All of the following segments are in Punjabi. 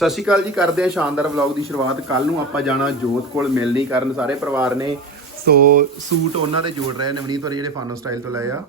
ਸਤਿ ਸ਼੍ਰੀ ਅਕਾਲ ਜੀ ਕਰਦੇ ਆ ਸ਼ਾਨਦਾਰ ਵਲੌਗ ਦੀ ਸ਼ੁਰੂਆਤ। ਕੱਲ ਨੂੰ ਆਪਾਂ ਜਾਣਾ ਜੋਤ ਕੋਲ ਮਿਲਣੀ ਕਰਨ ਸਾਰੇ ਪਰਿਵਾਰ ਨੇ। ਸੋ ਸੂਟ ਉਹਨਾਂ ਦੇ ਜੋੜ ਰਹੇ ਨੇ ਨਵਨੀਤ ਵਾਲੇ ਜਿਹੜੇ ਫਾਨੋ ਸਟਾਈਲ ਤੋਂ ਲਏ ਆ।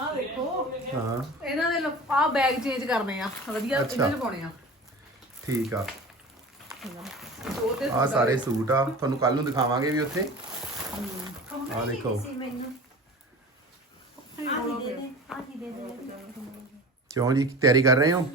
ਆ ਦੇਖੋ ਹਾਂ। ਇਹਨਾਂ ਦੇ ਆ ਬੈਗ ਚੇਂਜ ਕਰਨੇ ਆ। ਵਧੀਆ ਅੱਛਾ। ਇਹਨਾਂ ਲਪਾਉਣੇ ਆ। ਠੀਕ ਆ। ਦੋ ਤੇ ਆ ਸਾਰੇ ਸੂਟ ਆ। ਤੁਹਾਨੂੰ ਕੱਲ ਨੂੰ ਦਿਖਾਵਾਂਗੇ ਵੀ ਉੱਥੇ। ਆ ਦੇਖੋ। ਕਿਉਂ ਜੀ? ਤਿਆਰੀ ਕਰ ਰਹੇ ਹੋ?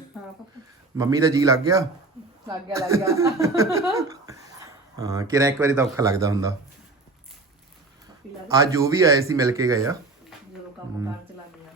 ਮੰਮੀ ਦਾ ਜੀ ਲੱਗ ਗਿਆ? ਲੱਗ ਗਿਆ ਲੱਗ ਗਿਆ। ਹਾਂ ਕਿਰਾ ਇੱਕ ਵਾਰੀ ਤਾਂ ਔਖਾ ਲੱਗਦਾ ਹੁੰਦਾ। ਅੱਜ ਜੋ ਵੀ ਆਏ ਸੀ ਮਿਲ ਕੇ ਗਏ ਆ। ਜਦੋਂ ਕੰਮ ਕਾਰ ਚ ਲੱਗ ਗਿਆ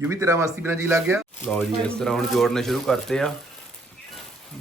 ਯੂ ਵੀ ਤੇਰਾ ਮਾਸੀ ਬਿਨਾ ਜੀ ਲੱਗ ਗਿਆ? ਲਓ ਜੀ ਇਸ ਤਰ੍ਹਾਂ ਹੁਣ ਜੋੜਨੇ ਸ਼ੁਰੂ ਕਰਤੇ ਆ।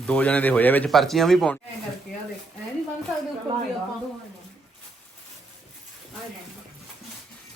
ਦੋ ਜਣੇ ਦੇ ਹੋਏ ਆ ਵਿੱਚ ਪਰਚੀਆਂ ਵੀ ਪਾਉਣ। ਐ ਕਰਕੇ ਆ ਦੇਖ ਐ ਨਹੀਂ ਬਣ ਸਕਦੇ ਉੱਪਰ ਵੀ ਆਪਾਂ।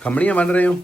ਖੰਮਣੀਆਂ ਬਣ ਰਹੇ ਹੋ?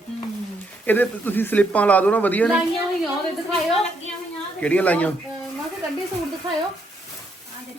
ਇਹਦੇ ਤੇ ਤੁਸੀਂ ਸਲਿੱਪਾਂ ਲਾ ਦਿਓ ਨਾ ਵਧੀਆ ਨੇ ਲਾਈਆਂ ਕਿਹੜੀਆਂ ਲਾਈਆਂ? ਮੈਂ ਕਿਹਾ ਕੱਢੀ ਸੂਟ ਦਿਖਾਇਓ।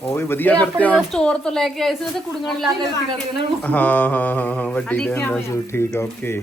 ਉਹ ਵੀ ਇਹ ਵਧੀਆ ਫਿਰ ਆਪਣੇ ਧਿਆਨ। ਸਟੋਰ ਤੋਂ ਲੈ ਕੇ ਆਏ ਸੀ ਤੇ ਕੁੜੀਆਂ ਨੇ ਲਾ ਕੇ ਦਿੱਤੀ ਕਰਦੇ ਇਹਨਾਂ ਨੂੰ ਹਾਂ ਹਾਂ ਹਾਂ ਹਾਂ ਵੱਡੀ ਭੈਣ ਦਾ ਸੂਟ ਠੀਕ ਆ ਓਕੇ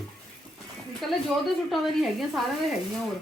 ਕੱਲੇ ਜੋਤ ਦੇ ਸੂਟਾਂ ਮੇਰੀ ਹੈਗੀਆਂ ਸਾਰਿਆਂ ਦੇ ਹੈਗੀਆਂ ਹੋਰ।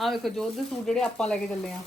ਆ ਵੇਖੋ ਜੋਤ ਦੇ ਸੂਟ ਜਿਹੜੇ ਆਪਾਂ ਲੈ ਕੇ ਚੱਲੇ ਆ।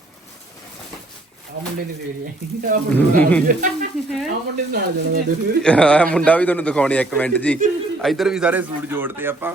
ਆ ਮੁੰਡਾ ਵੀ ਤੁਹਾਨੂੰ ਦਿਖਾਉਣੇ ਇੱਕ ਮਿੰਟ ਜੀ। ਇੱਧਰ ਵੀ ਸਾਰੇ ਸੂਟ ਜੋੜਤੇ ਆਪਾਂ।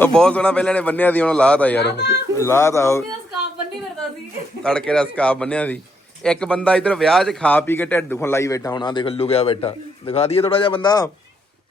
ਉਹ ਬਹੁਤ ਸੋਹਣਾ ਪਹਿਲਾਂ ਨੇ ਬੰਨਿਆ ਸੀ ਹੁਣ ਲਾਤਾ ਯਾਰ ਉਹ। ਲਾਤਾ ਉਹ। ਮੇਰਾ ਸਕਾਪ ਬੰਨੀ ਫਿਰਦਾ ਸੀ। ਤੜਕੇ ਦਾ ਸਕਾਪ ਬੰਨਿਆ ਸੀ। ਇੱਕ ਬੰਦਾ ਇੱਧਰ ਵਿਆਹ 'ਚ ਖਾ ਪੀ ਕੇ ਢਿੱਡ ਦੁਖਣ ਲਾਈ ਬੈਠਾ ਹੁਣ ਆ ਦੇਖ ਲੁਕਿਆ ਬੈਠਾ। ਦਿਖਾ ਦਈਏ ਥੋੜਾ ਜਿਹਾ ਬੰਦਾ।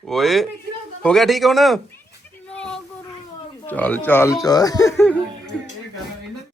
ਓਏ ਹੋ ਗਿਆ ਠੀਕ ਹੁਣ? ਚੱਲ ਚੱਲ ਚੱਲ।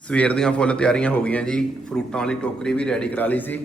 ਸਵੇਰ ਦੀਆਂ ਫੁੱਲ ਤਿਆਰੀਆਂ ਹੋ ਗਈਆਂ ਜੀ। ਫਰੂਟਾਂ ਵਾਲੀ ਟੋਕਰੀ ਵੀ ਰੈਡੀ ਕਰਾ ਲਈ ਸੀ।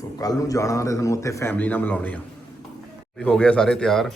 ਸੋ ਕੱਲ ਨੂੰ ਜਾਣਾ ਤੇ ਤੁਹਾਨੂੰ ਉੱਥੇ ਫੈਮਿਲੀ ਨਾਲ ਮਿਲਾਉਣੇ ਆ। ਵੀ ਹੋ ਗਿਆ ਸਾਰੇ ਤਿਆਰ।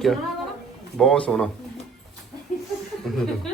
ਕਿਆ? ਬਹੁਤ ਸੋਹਣਾ।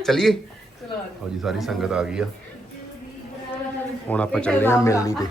ਚਲਿਏ? ਲਓ ਜੀ ਸਾਰੀ ਸੰਗਤ ਆ ਗਈ ਆ। ਹੁਣ ਆਪਾਂ ਚੱਲੇ ਆ ਮਿਲਣੀ ਤੇ।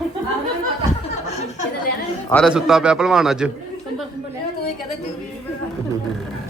ਆਹ ਸੁੱਤਾ ਪਿਆ ਭਲਵਾਨ ਅੱਜ।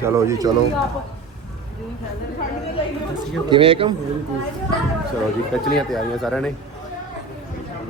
ਚਲੋ ਜੀ ਚਲੋ। ਕਿਵੇਂ ਏਕਮ ਚਲੋ ਜੀ ਖਿੱਚ ਲੀਆਂ ਤਿਆਰੀਆਂ ਸਾਰਿਆਂ ਨੇ।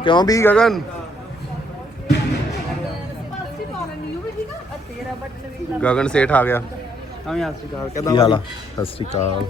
ਕਿਉਂ ਵੀ ਗਗਨ ਗਗਨ ਸੇਠ ਆ ਗਿਆ। ਕੀ ਹਾਲ ਆ ਸਤਿ ਸ਼੍ਰੀ ਅਕਾਲ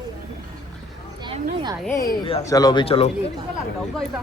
ਚਲੋ ਵੀ ਚਲੋ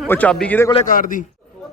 ਉਹ ਚਾਬੀ ਕਿਹਦੇ ਕੋਲੇ ਕਾਰ ਦੀ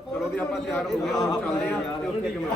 ਚਲੋ ਵੀ ਆਪਾਂ ਤਿਆਰ ਹੋ ਗਏ ਹੁਣ ਚੱਲਦੇ ਆ ਤੇ ਉੱਥੇ ਕਿਵੇਂ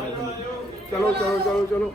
ਚਲੋ ਚਲੋ ਚਲੋ ਚਲੋ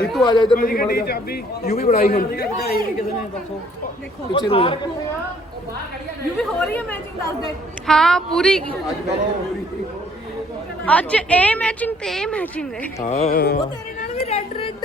ਨੀਤੂ ਆ ਜਾ ਇਧਰ ਨੂੰ ਵੀ ਬਣ ਚਾਬੀ ਯੂ ਵੀ ਬਣਾਈ ਹੁਣ ਕਿਸੇ ਨੇ ਦੱਸੋ ਪਿੱਛੇ ਨੂੰ ਹੋ ਜਾ ਯੂ ਵੀ ਹੋ ਰਹੀ ਹੈ ਮੈਚਿੰਗ ਦੱਸ ਦੇ ਹਾਂ ਪੂਰੀ ਅੱਜ ਇਹ ਮੈਚਿੰਗ ਤੇ ਇਹ ਮੈਚਿੰਗ ਹੈ ਹਾਂ ਤੇਰੇ ਨਾਲ ਵੀ ਰੈੱਡ ਰੈੱਡ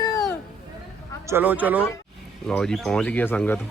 ਚਲੋ ਚਲੋ। ਲਓ ਜੀ ਪਹੁੰਚ ਗਿਆ ਸੰਗਤ।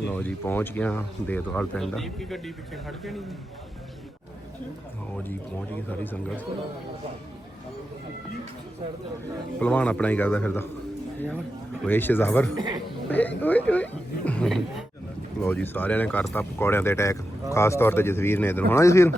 ਲਓ ਜੀ ਪਹੁੰਚ ਗਿਆ ਦੇਤਵਾਲ ਪਿੰਡ। ਗੱਡੀ ਪਿੱਛੇ ਖੜ ਕੇ ਨਹੀਂ ਲਓ ਜੀ ਪਹੁੰਚ ਗਈ ਸਾਰੀ ਸੰਗਤ। ਪਹਿਲਵਾਨ ਆਪਣਾ ਹੀ ਕਰਦਾ ਫਿਰਦਾ। ਓਏ ਸ਼ਜ਼ਾਵਰ। ਓਏ ਓਏ ਲਓ ਜੀ ਸਾਰਿਆਂ ਨੇ ਕਰਤਾ ਪਕੌੜਿਆਂ ਤੇ ਅਟੈਕ ਖਾਸ ਤੌਰ ਤੇ ਜਸਵੀਰ ਨੇ ਇਧਰ ਹੋਣਾ ਜਸਵੀਰ?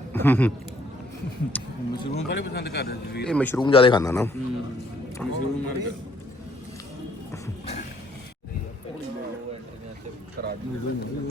ਮਸ਼ਰੂਮ ਬੜੇ ਪਸੰਦ ਕਰਦੇ ਜੀ ਇਹ ਮਸ਼ਰੂਮ ਜ਼ਿਆਦਾ ਖਾਂਦਾ ਨਾ।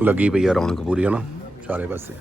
ਲੱਗੀ ਪਈ ਆ ਰੌਣਕ ਪੂਰੀ ਹਨਾ? ਚਾਰੇ ਪਾਸੇ।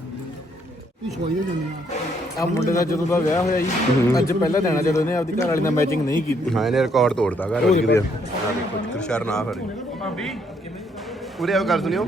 ਆ ਮੁੰਡੇ ਦਾ ਜਦੋਂ ਦਾ ਵਿਆਹ ਹੋਇਆ ਜੀ ਅੱਜ ਪਹਿਲਾ ਦਿਨ ਆ ਜਦੋਂ ਇਹਨੇ ਆਪਦੀ ਘਰ ਵਾਲੀ ਨਾਲ ਮੈਚਿੰਗ ਨਹੀਂ ਕੀਤੀ। ਹਾਂ ਇਹਨੇ ਰਿਕਾਰਡ ਤੋੜਦਾ ਘਰ ਵਾਲੀ ਕਿਤੇ ਆ ਦੇਖੋ ਕਰਸ਼ਰ ਨਾ ਫਰੇ ਭਾਬੀ ਉਰੇ ਆਓ ਕਰ ਸੁਣਿਓ।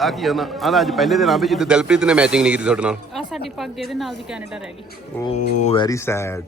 ਆ ਕੀ ਆਂਦਾ ਆਂਦਾ ਅੱਜ ਪਹਿਲੇ ਦਿਨ ਆ ਵੀ ਜਿੱਦ ਦਿਲਪ੍ਰੀਤ ਨੇ ਮੈਚਿੰਗ ਨਹੀਂ ਕੀਤੀ ਤੁਹਾਡੇ ਨਾਲ। ਆ ਸਾਡੀ ਪੱਗ ਇਹਦੇ ਨਾਲ ਦੀ ਕੈਨੇਡਾ ਰਹਿ ਗਈ। ਓ ਵੈਰੀ ਸੈਡ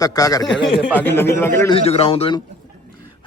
ਧੱਕਾ ਕਰ ਗਿਆ ਵੈਸੇ ਪਾ ਕੇ ਨਵੀਂ ਦਵਾ ਕੇ ਲੈਣੀ ਸੀ ਜਗਰਾਉਂ ਤੋਂ ਇਹਨੂੰ।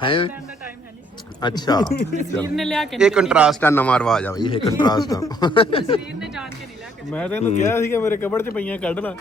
ਹੈ? ਓਏ ਦਾ ਟਾਈਮ ਹੈ ਨਹੀਂ ਅੱਛਾ। ਸਰੀਰ ਨੇ ਲਿਆ ਕੇ ਇਹ ਕੰਟਰਾਸਟ ਆ ਨਵਾਂ ਰਿਵਾਜ ਆ ਬਈ ਇਹ ਕੰਟਰਾਸਟ ਆ। ਸਰੀਰ ਨੇ ਜਾਣ ਕੇ ਨਹੀਂ ਲਿਆ ਕੇ ਮੈਂ ਤਾਂ ਇਹਨੂੰ ਕਿਹਾ ਸੀਗਾ ਮੇਰੇ ਕਬੜ 'ਚ ਪਈਆਂ ਕੱਢ ਲੈ।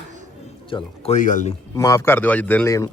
ਚਲੋ ਕੋਈ ਗੱਲ ਨਹੀਂ। ਮਾਫ ਕਰ ਦਿਓ ਅੱਜ ਦਿਨ ਲਈ ਇਹਨੂੰ।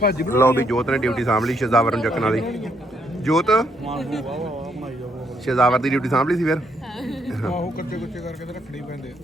ਭੱਜ ਲਓ ਵੀ ਜੋਤ ਨੇ ਡਿਊਟੀ ਸਾਂਭ ਲਈ ਸ਼ਜ਼ਾਵਰ ਨੂੰ ਚੱਕਣ ਵਾਲੀ। ਜੋਤ? ਸ਼ਜ਼ਾਵਰ ਦੀ ਡਿਊਟੀ ਸਾਂਭ ਲਈ ਸੀ ਫਿਰ? ਆਹੋ ਕੱਚੇ ਕੁੱਚੇ ਕਰਕੇ ਤੇ ਰੱਖਣੀ ਪੈਂਦੇ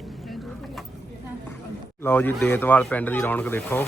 ਲਓ ਜੀ ਦੇਤਵਾਲ ਪਿੰਡ ਦੀ ਰੌਣਕ ਦੇਖੋ।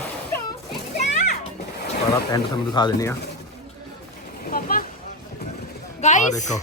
ਸਾਰਾ ਪਿੰਡ ਤੁਹਾਨੂੰ ਦਿਖਾ ਦਿੰਨੇ ਆ। ਆ ਦੇਖੋ।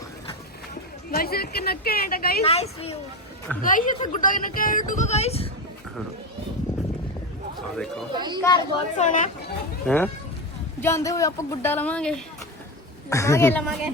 ਗਾਇਸ ਕਿੰਨਾ ਘੈਂਟ ਹੈ ਗਾਇਸ ਨਾਈਸ ਵਿਊ ਗਾਇਸ ਇੱਥੇ ਗੁੱਡਾ ਕਿੰਨਾ ਘੈਂਟ ਹੋਊਗਾ ਗਾਇਸ ਆ ਦੇਖੋ। ਘਰ ਬਹੁਤ ਸੋਹਣਾ। ਹੈ? ਜਾਂਦੇ ਹੋਏ ਆਪਾਂ ਗੁੱਡਾ ਲਵਾਂਗੇ। ਲਵਾਂਗੇ ਲਵਾਂਗੇ।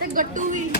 ਤੇ ਗੱਟੂ ਵੀ।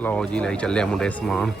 ਲਓ ਜੀ ਲਈ ਚੱਲਿਆ ਮੁੰਡੇ ਸਮਾਨ।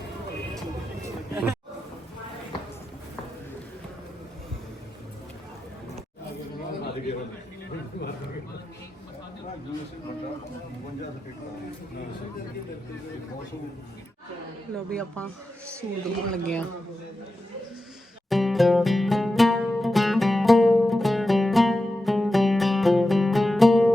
ਲੋ ਵੀ ਆਪਾਂ ਸੂਟ ਬਣਾਉਣ ਲੱਗੇ ਆ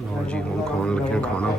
ਲਓ ਜੀ ਹੁਣ ਖਾਣ ਲੱਗੇ ਆ ਖਾਣਾ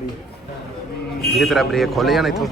ਵੀਰੇ ਤੇਰਾ ਬ੍ਰੇਕ ਖੁੱਲ ਜਾਣਾ ਇੱਥੋਂ।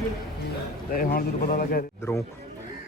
ਤੇ ਹੁਣ ਜਦੋਂ ਪਤਾ ਲੱਗਾ ਇਧਰੋਂ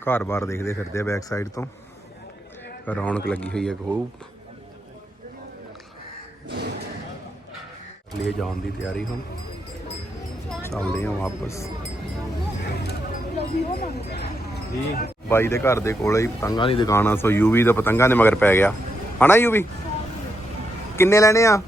ਘਰ-ਬਾਰ ਦੇਖਦੇ ਫਿਰਦੇ ਆ ਬੈਕ ਸਾਈਡ ਤੋਂ। ਰੌਣਕ ਲੱਗੀ ਹੋਈ ਹੈ ਖੂਬ ਲਈ ਜਾਣ ਦੀ ਤਿਆਰੀ ਹੁਣ। ਚੱਲਦੇ ਆ ਵਾਪਸ। ਜੀ ਬਾਈ ਦੇ ਘਰ ਦੇ ਕੋਲੇ ਹੀ ਪਤੰਗਾਂ ਦੀ ਦੁਕਾਨ ਆ ਸੋ ਯੂਵੀ ਦਾ ਪਤੰਗਾਂ ਦੇ ਮਗਰ ਪੈ ਗਿਆ। ਹਨਾ ਯੂਵੀ ਕਿੰਨੇ ਲੈਣੇ ਆ?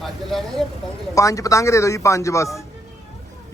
40 ਪੰਜ ਪਤੰਗ ਦੇ ਦਿਓ ਜੀ ਪੰਜ ਬਸ।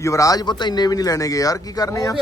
ਯੁਵਰਾਜ ਪੁੱਤ ਇੰਨੇ ਵੀ ਨਹੀਂ ਲੈਣੇਗੇ ਯਾਰ ਕੀ ਕਰਨੇ ਆ?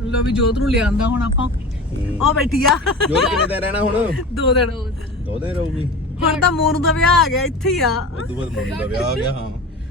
ਲੋ ਵੀ ਜੋਤ ਨੂੰ ਲਿਆਂਦਾ ਹੁਣ ਆਪਾਂ। ਉਹ ਬੈਠੀ ਆ। ਜੋ ਕਿੰਨੇ ਦਿਨ ਰਹਿਣਾ ਹੁਣ? ਦੋ ਦਿਨ ਦੋ ਦਿਨ ਰਹੂਗੀ। ਹੁਣ ਤਾਂ ਮੋਨੂ ਦਾ ਵਿਆਹ ਆ ਗਿਆ ਇੱਥੇ ਹੀ ਆ। ਉਦੋਂ ਬਾਅਦ ਮੁੰਡੇ ਦਾ ਵਿਆਹ ਆ ਗਿਆ ਹਾਂ।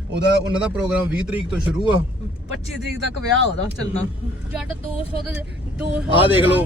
ਉਹਦਾ ਉਹਨਾਂ ਦਾ ਪ੍ਰੋਗਰਾਮ 20 ਤਰੀਕ ਤੋਂ ਸ਼ੁਰੂ ਆ। 25 ਤਰੀਕ ਤੱਕ ਵਿਆਹ ਉਹਦਾ ਚੱਲਣਾ। ਜੱਟ 200 ਦੇ 200 ਆਹ ਦੇਖ ਲਓ।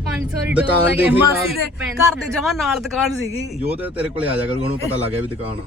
ਤੇ 500 ਦੀ ਦੁਕਾਨ ਡੋਰ ਦੇਖ ਲਈ। ਮਾਸੀ ਦੇ ਘਰ ਦੇ ਜਮਾ ਨਾਲ ਦੁਕਾਨ ਸੀਗੀ। ਜੋ ਤੇ ਤੇਰੇ ਕੋਲੇ ਆ ਜਾ ਕਰੂਗਾ ਉਹਨੂੰ ਪਤਾ ਲੱਗ ਗਿਆ ਵੀ ਦੁਕਾਨ ਆ।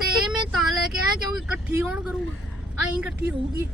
ਤੇ ਮੈਂ ਤਾਂ ਲੈ ਕੇ ਆਇਆ ਕਿਉਂਕਿ ਇਕੱਠੀ ਕੌਣ ਕਰੂਗਾ? ਆਈ ਇਕੱਠੀ ਹੋਊਗੀ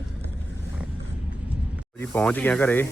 ਜੀ ਪਹੁੰਚ ਗਿਆ ਘਰੇ।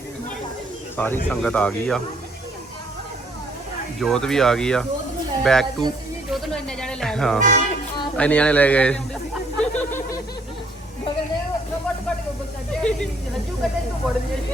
ਸਾਰੀ ਸੰਗਤ ਆ ਗਈ ਆ। ਜੋਤ ਵੀ ਆ ਗਈ ਆ। ਬੈਕ ਟੂ ਜੋਤ ਨੂੰ ਇੰਨੇ ਜਾਣੇ ਲੈ ਹਾਂ। ਇੰਨੇ ਜਾਣੇ ਲੈ ਗਏ।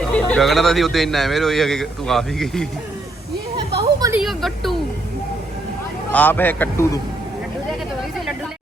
ਹਾਂ, ਗਗਨ ਤਾਂ ਸੀ ਉੱਤੇ ਇੰਨਾ ਐਵੇਂ ਰੋਈ ਹੈਗੇ ਤੂੰ ਆ ਵੀ ਗਈ। ਇਹ ਹੈ ਬਾਹੂਬਲੀ ਦਾ ਗੱਟੂ। ਆਪ ਹੈ ਕੱਟੂ ਤੂੰ ਲੱਡੂ ਲੈ ਕੇ ਦੋਰੀ ਸੇ ਲੱਡੂ ਲੈ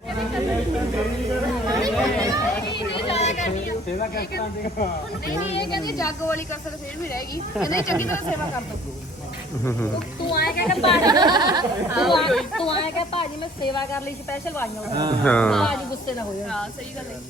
ਨਹੀਂ ਨਹੀਂ ਇਹ ਕਹਿੰਦੀ ਜੱਗ ਵਾਲੀ ਕਸਰ ਫੇਰ ਵੀ ਰਹੇਗੀ ਕਹਿੰਦੇ ਚੰਗੀ ਤਰ੍ਹਾਂ ਸੇਵਾ ਕਰ ਦੋ। ਤੂੰ ਆਇਆ ਕਹਿ ਭਾਜੀ ਤੂੰ ਆਇਆ ਕਹਿ ਭਾਜੀ ਮੈਂ ਸੇਵਾ ਕਰ ਲਈ ਸਪੈਸ਼ਲ ਵਾਈਆਂ ਹਾਂ। ਭਾਜੀ ਗੁੱਸੇ ਨਾ ਹੋਇਓ। ਹਾਂ ਸਹੀ ਗੱਲ ਹੈ।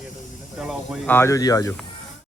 ਆ ਜਾਓ ਜੀ ਆ ਜਾਓ।